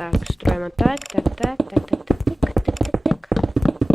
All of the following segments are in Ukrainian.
Так, строим вот так, так, так, так, так, так, тик, тик, тик, тик.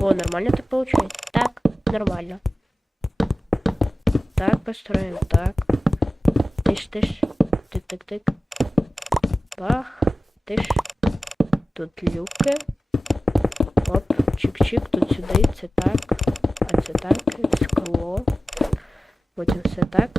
О, нормально так получается. Так, нормально. Так, построим так. Тыш, тыш. Тик, тик, тик. Бах. Тыш. Тут люки. Оп, чик-чик, тут сюди, це так. А це так, скло. Потім все так.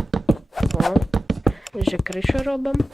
О. Вже кришу робимо.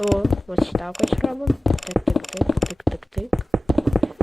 О, ось так ось робимо. Тик, тик, тик, тик, тик, тик.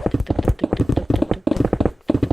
Тик, тик, тик, тик, тик, тик, тик, тик, тик.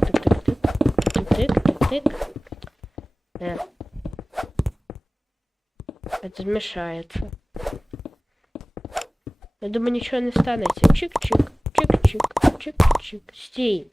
Тик, тик, тик, тик, тик, тик, тик, тик. Е. Это змішається. Я думаю, нічого не станеться. Чик-чик, чик-чик, чик-чик. Стій.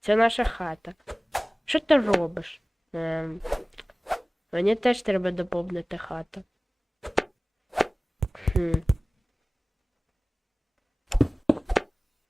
Це наша хата. Що ти робиш? Ем, мені теж треба доповнити хату. Хм.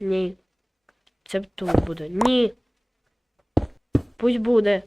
Ні. Це тут буде. Ні. Пусть буде.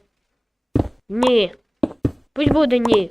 Ні. Пусть буде ні.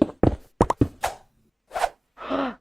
Ха!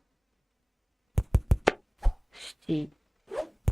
Стій.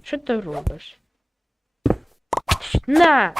Що ти робиш? На!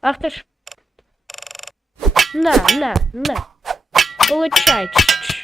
Ах ти ж. На, на, на. Получай. Чш-чш.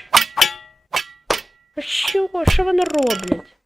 А що? Що вони роблять?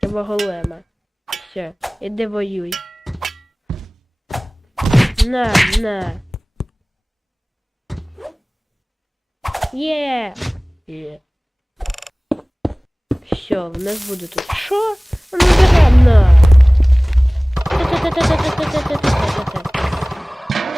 Треба голема. Все, іди воюй. На, на. Є. Є. Все, в нас буде тут. Що? Ну берем на.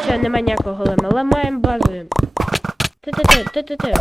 Все, нема ніякого голема. Ламаємо базу. Ти-ти-ти, ти-ти-ти.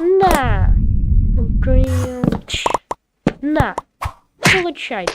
На! На! Получай!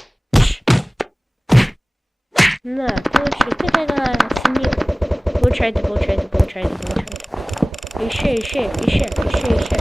На, получай! Получай, ты получай, ты получай, ты получай. Еще, еще, еще, еще, еще.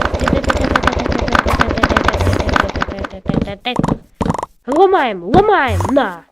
Ломаем, ломаем, на!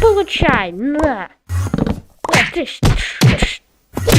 Получай, на!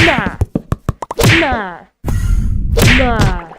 На! На! На. На.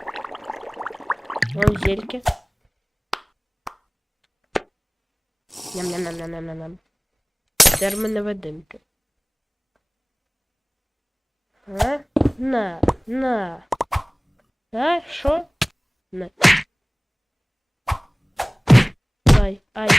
Вон зельки. Ням-ням-ням-ням-ням-ням. Терми невидимки. А? На, на. А, що? На. Ай, ай.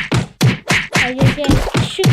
Ай-яй-яй. Щит.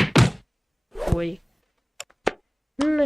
Ой. Ну.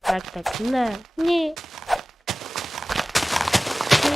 Так, так, на. Ні.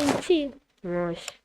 Кінці. Ось.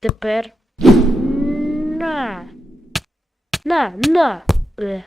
Тепер. На. На, на. Е.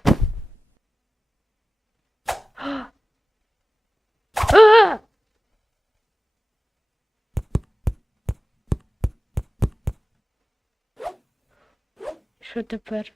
Що тепер?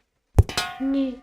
Ні.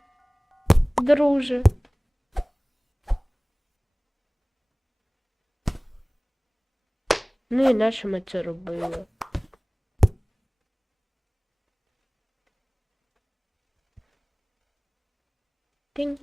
Друже. Ну і нащо ми це робили? Тинь.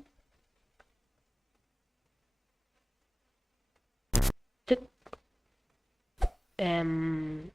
Ти... Ем...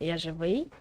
Я живий?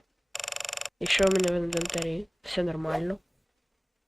І що у мене в інвентарі? Все нормально.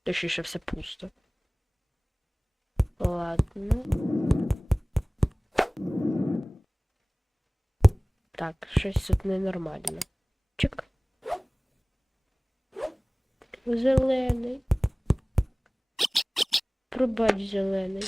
Точніше, все пусто. Ладно. Так, щось тут ненормально. Чик. Зелений. Пробач зелений.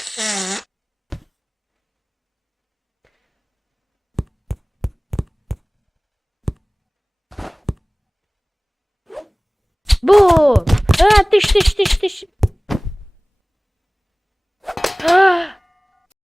Бо! А, тиш, тиш, тиш, тиш.